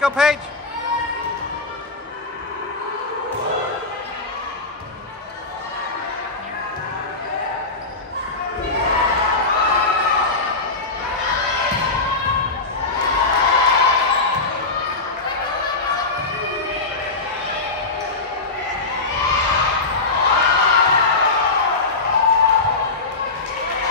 Go, Paige.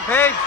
Job, Paige.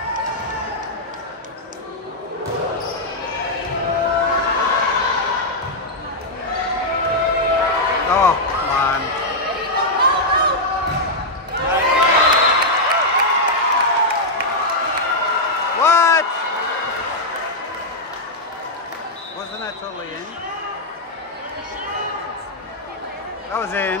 That was in.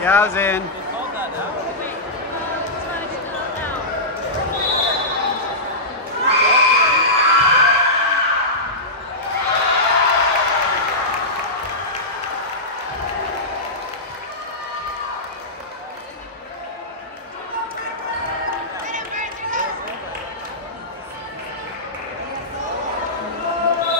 Yeah, I was in.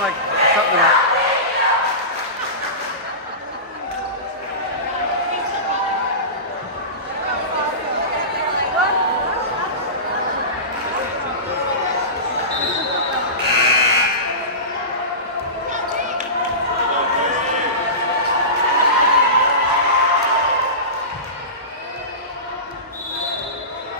like